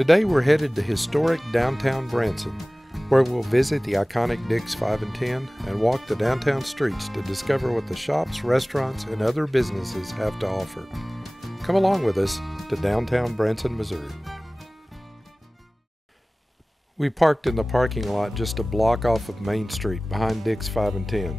Today we're headed to historic downtown Branson, where we'll visit the iconic Dick's 5 and 10 and walk the downtown streets to discover what the shops, restaurants, and other businesses have to offer. Come along with us to downtown Branson, Missouri. We parked in the parking lot just a block off of Main Street behind Dick's 5 and 10.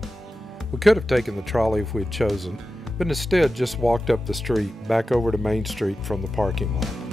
We could have taken the trolley if we had chosen, but instead just walked up the street back over to Main Street from the parking lot.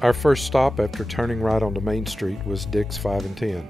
Our first stop after turning right onto Main Street was Dick's 5 and 10.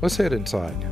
Let's head inside.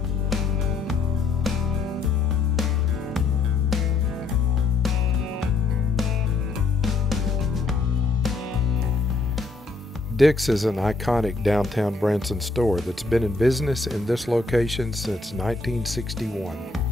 Dick's is an iconic downtown Branson store that's been in business in this location since 1961.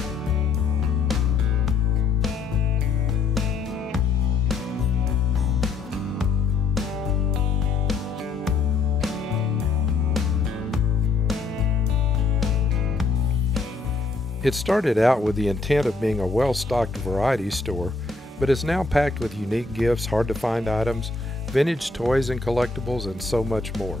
It started out with the intent of being a well stocked variety store, but is now packed with unique gifts, hard to find items, vintage toys and collectibles, and so much more.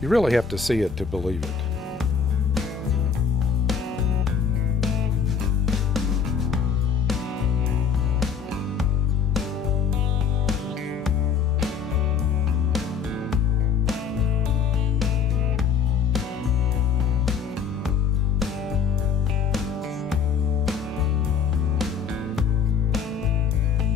You really have to see it to believe it.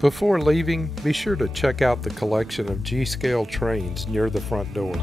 Before leaving, be sure to check out the collection of G-scale trains near the front door.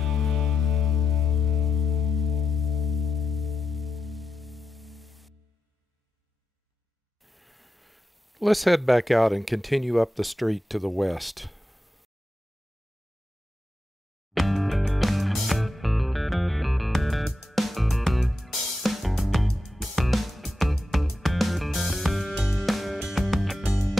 Let's head back out and continue up the street to the west.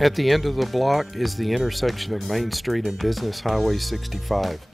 At the end of the block is the intersection of Main Street and Business Highway 65.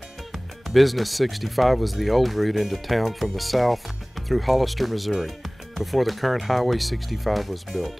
Business 65 was the old route into town from the south through Hollister, Missouri, before the current Highway 65 was built.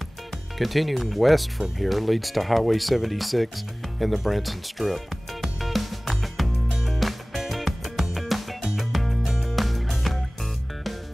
Continuing west from here leads to Highway 76 and the Branson Strip.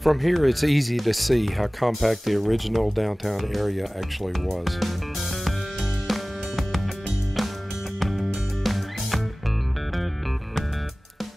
From here, it's easy to see how compact the original downtown area actually was.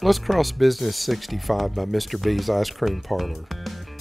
Let's cross Business 65 by Mr. B's Ice Cream Parlor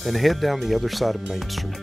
and head down the other side of Main Street.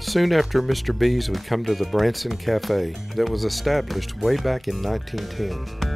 Soon after Mr. B's, we come to the Branson Cafe that was established way back in 1910.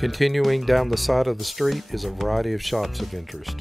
Continuing down the side of the street is a variety of shops of interest.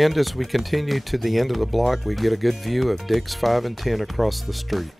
And as we continue to the end of the block, we get a good view of Dick's 5 and 10 across the street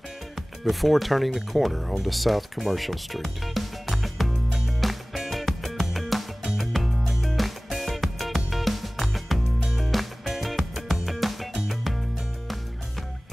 before turning the corner onto South Commercial Street.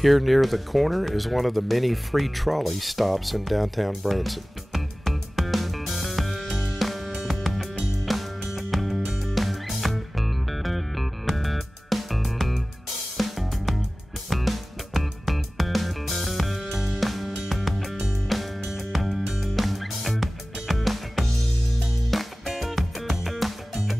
Here near the corner is one of the many free trolley stops in downtown Branson.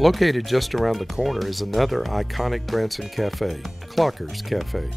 Located just around the corner is another iconic Branson cafe, Clocker's Cafe.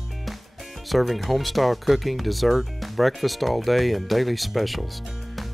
Serving homestyle cooking, dessert, breakfast all day, and daily specials.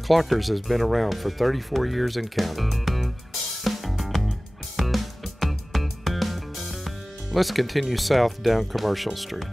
Clocker's has been around for 34 years and counting. Let's continue south down Commercial Street.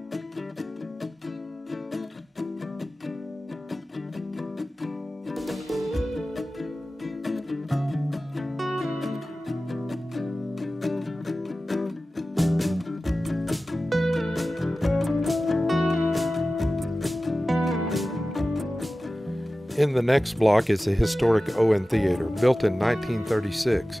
In the next block is the historic Owen Theater, built in 1936,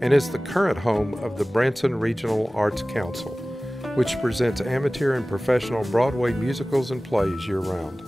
and is the current home of the Branson Regional Arts Council, which presents amateur and professional Broadway musicals and plays year round.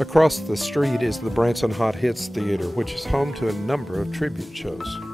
Across the street is the Branson Hot Hits Theater, which is home to a number of tribute shows.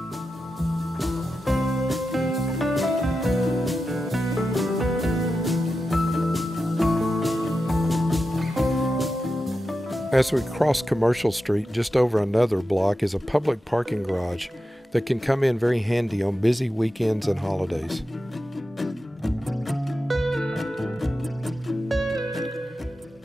As we cross Commercial Street, just over another block is a public parking garage that can come in very handy on busy weekends and holidays.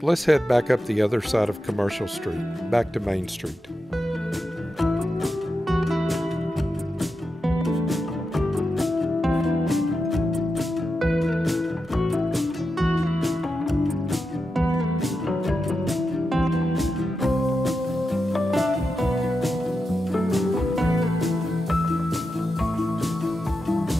Let's head back up the other side of Commercial Street, back to Main Street.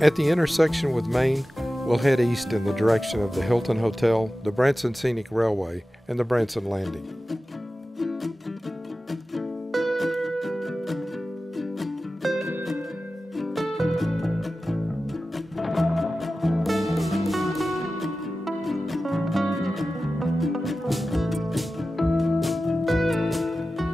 At the intersection with Main, we'll head east in the direction of the Hilton Hotel, the Branson Scenic Railway, and the Branson Landing.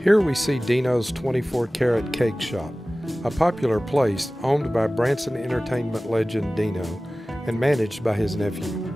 Here we see Dino's 24 Karrot Cake Shoppe a popular place owned by Branson entertainment legend Dino and managed by his nephew.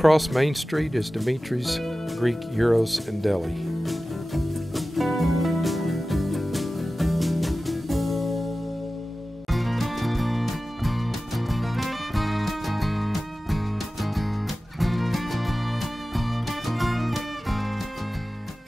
Across Main Street is Dimitri's Greek Gyros and Deli.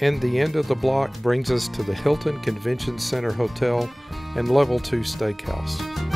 And the end of the block brings us to the Hilton Convention Center Hotel and Level 2 Steakhouse.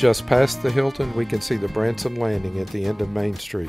Just past the Hilton, we can see the Branson Landing at the end of Main Street,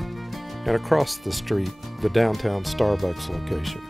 and across the street, the downtown Starbucks location.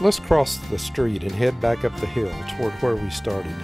Let's cross the street and head back up the hill toward where we started.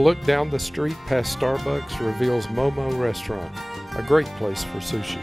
Look down the street past Starbucks reveals Momo Restaurant, a great place for sushi.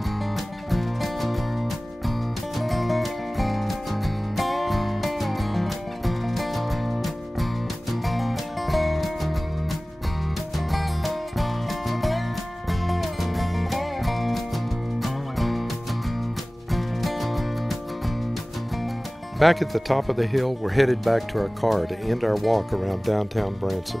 Back at the top of the hill, we're headed back to our car to end our walk around downtown Branson.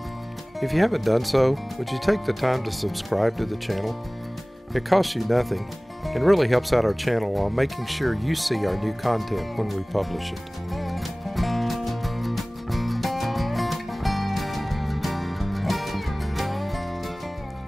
If you haven't done so, would you take the time to subscribe to the channel? It costs you nothing and really helps out our channel while making sure you see our new content when we publish it.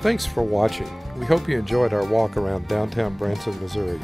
Thanks for watching. We hope you enjoyed our walk around downtown Branson, Missouri.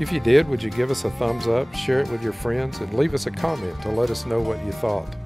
If you did, would you give us a thumbs up, share it with your friends, and leave us a comment to let us know what you thought?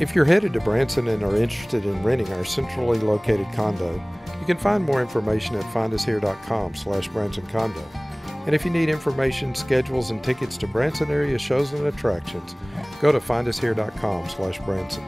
If you're headed to Branson and are interested in renting our centrally located condo, you can find more information at findushere.com slash Branson Condo. And if you need information, schedules, and tickets to Branson area shows and attractions, go to findushere.com slash Branson.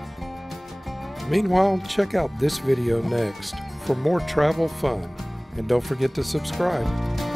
Meanwhile, check out this video next for more travel fun, and don't forget to subscribe.